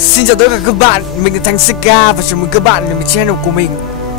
Xin chào tất cả các bạn, mình là Thanh Sika và chào mừng các bạn đến với channel của mình.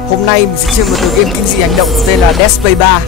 Hôm nay mình sẽ chơi một tựa game kinh dị hành động tên là Death Play 3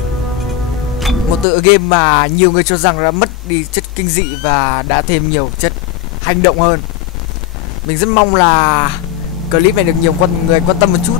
Một tựa game mà nhiều người cho rằng đã mất đi chất kinh dị và đã thêm nhiều chất hành động hơn. Mình rất mong là clip này được nhiều con người quan tâm một chút.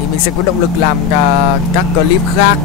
Thì mình sẽ có động lực làm cả các clip khác.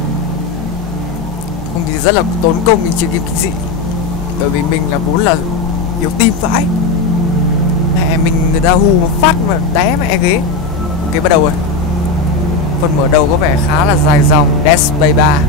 Không thì rất là tốn công mình chơi game kinh dị. Bởi vì mình là vốn là yếu tim phải mẹ mình người ta hù một phát mà té mẹ ghế. Ok bắt đầu rồi. Phần mở đầu có vẻ khá là dài dòng. Death Space 3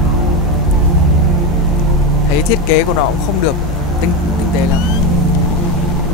thấy thiết kế của nó cũng không được tinh tinh tế lắm.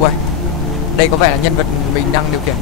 Uầy, đây có vẻ là nhân vật mình đang điều khiển.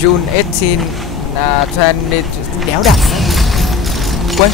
June 18 uh, 20 đéo đặt Uầy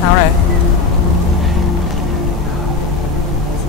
Sao này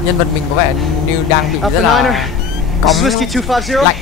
nhân vật mình có vẻ như đang bị rất là cóng lạnh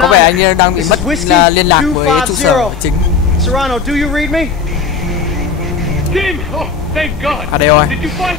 có vẻ anh đang bị mất là liên lạc với trụ sở chính Serrano, do you read me? Tim! Oh, thank God! à đây rồi Did you find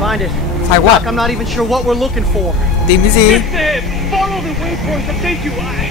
Find it. Find what? Doc, I'm not even sure what we're looking for. tìm cái gì Just uh, follow the waypoint that take you. I,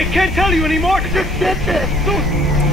I can't tell you anymore. Just get there. So,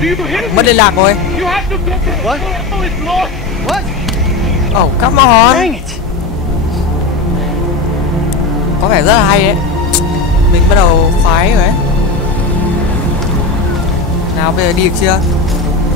do you hear me? mất liên lạc rồi You have to get there. What? Oh, it's lost. What? oh come on. Dang it. có vẻ rất là hay đấy. Mình bắt đầu khoái rồi đấy. Nào bây giờ đi được chưa?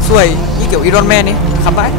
Xuôi như kiểu Iron Man ấy khám vãi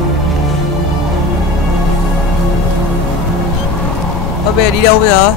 Ơ bây giờ đi đâu bây giờ?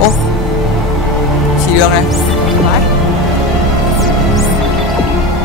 Ô chỉ đường này. Vãi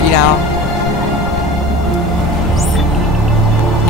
đi nào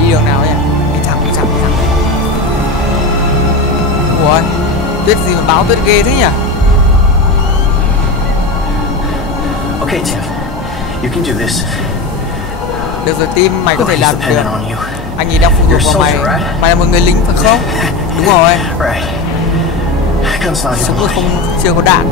đi đường nào nhỉ đi thẳng đi thẳng đi thẳng. Ủa tuyết gì mà báo tuyết ghê thế nhỉ? Okay, Tim. You can do this. được rồi tim mày có thể làm được. anh ấy đang phụ thuộc vào mày. mày là một người lính phải không? Đúng rồi. Súng loaded. không chưa có đạn.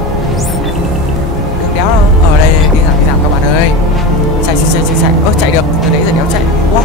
Đừng đéo đâu. Ở đây đi thẳng đi thẳng các bạn ơi. Chạy chạy chạy chạy chạy. Ơ chạy được. Từ nãy giờ đéo chạy. Quá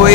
Ôi,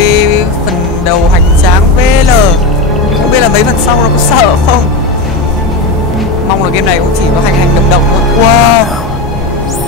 phần đầu hành tráng VL. Không biết là mấy phần sau nó có sợ không? Mong là game này cũng chỉ có hành hành động động thôi. Wow.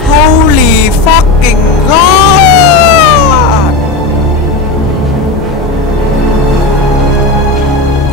Holy fucking god.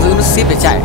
Giữ nó ship để chạy.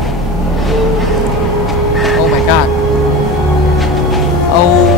Oh my god. Oh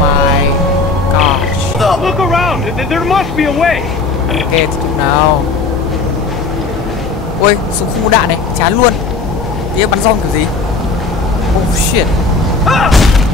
my gosh. Look around. There must be a way tục nào. Ôi súng không có đạn này chán luôn. Tía bắn rong kiểu gì? Oh shit.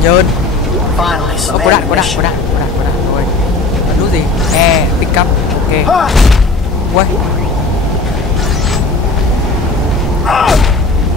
Nhơn Ơ, some có đạn có đạn có đạn có đạn có đạn rồi. Bắn nút gì? E pick up. Ok. Ui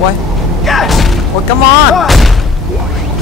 ui ui come on.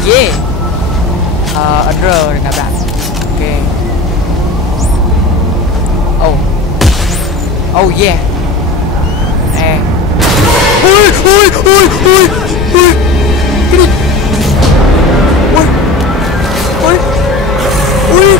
Yeah. Ờ ấn r để nạp đạn. Ok. Oh oh yeah e ui ui ui ui ui cái gì ui ui ui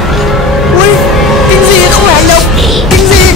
ui kinh gì không phải hành động kinh gì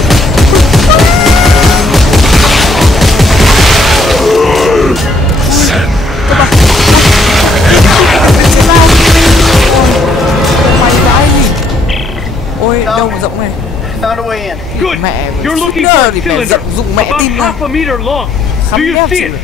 ôi đâu mà rộng này Found a way in. Good. mẹ You're looking Shooter for a thì cylinder dụng mẹ about tim ra half a meter long. Do you see it? được.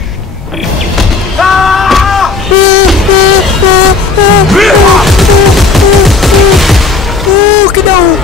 Ô, cái đầu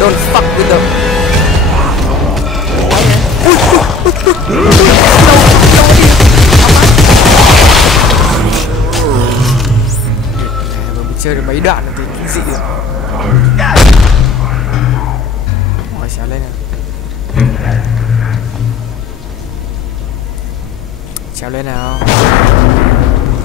Don't fuck with them. chơi được mấy đoạn thì kinh dị rồi. Hỏi xéo lên nào Xéo lên nào.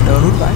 Đỡ nút vậy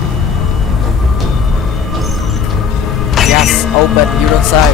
Yes, open, you don't say.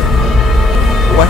Ủa?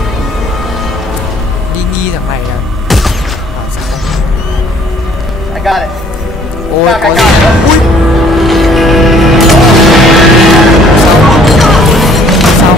đi nghi thằng này à sao đây? I got it. ôi I có got gì it. ui sao sao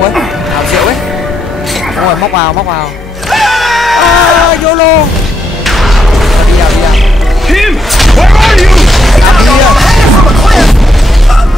ui hào rượu ấy ôi móc vào móc vào à, yolo đi nào đi nào Tim, where are you? à, a cliff.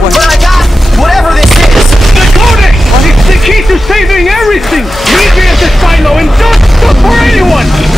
ui But I got whatever this is. The codex! It's the key to saving everything! Meet me at the silo and don't stop for anyone!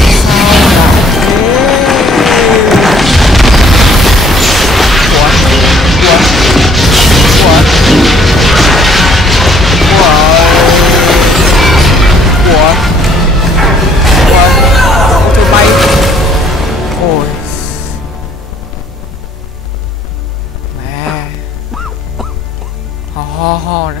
Ho ho ho nữa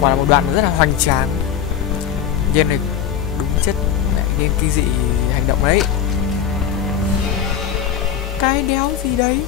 quả là một đoạn rất là hoành tráng. Game này đúng chất mẹ game kinh dị hành động đấy. Cái đéo gì đấy?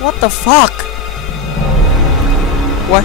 What the fuck? Ui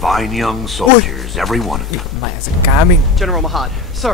Fine young soldiers, every one of you. mẹ giật cá mình General Mahad. Sir.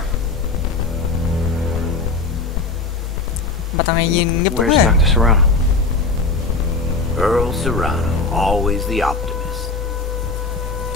mà thằng này nhìn nghiêm túc Where's thế Dr. Serrano? Earl Serrano, always the optimist.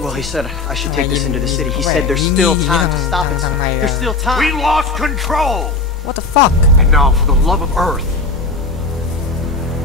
Well, he said I should take this into the city. He said there's still time to stop it. There's à. still We lost control! what the fuck And now, for the love of Earth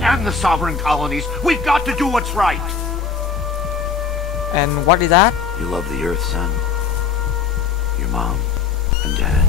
and the sovereign colonies, we've got to do what's right. and what is that You love the Earth, son. Your mom and dad.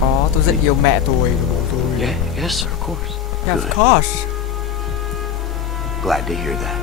có tôi rất yêu mẹ tôi. Và bố tôi Yeah, yes, of course. yeah, of course. Glad to hear that.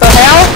the hell?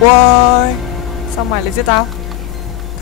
Ui Sao mày lại giết tao?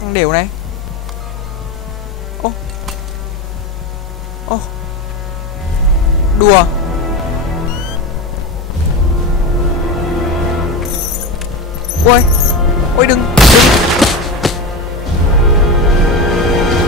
Thằng đều này. Ô. Ô. Đùa ôi Ôi đừng Đừng.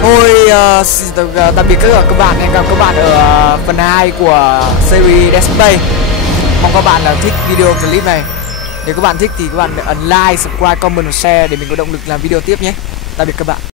Thôi ờ, xin ờ, tạm biệt các, các bạn Hẹn gặp các bạn ở uh, phần 2 của series Dead Space. Mong các bạn là thích video clip này. Nếu các bạn thích thì các bạn ấn like, subscribe, comment và share để mình có động lực làm video tiếp nhé. Tạm biệt các bạn.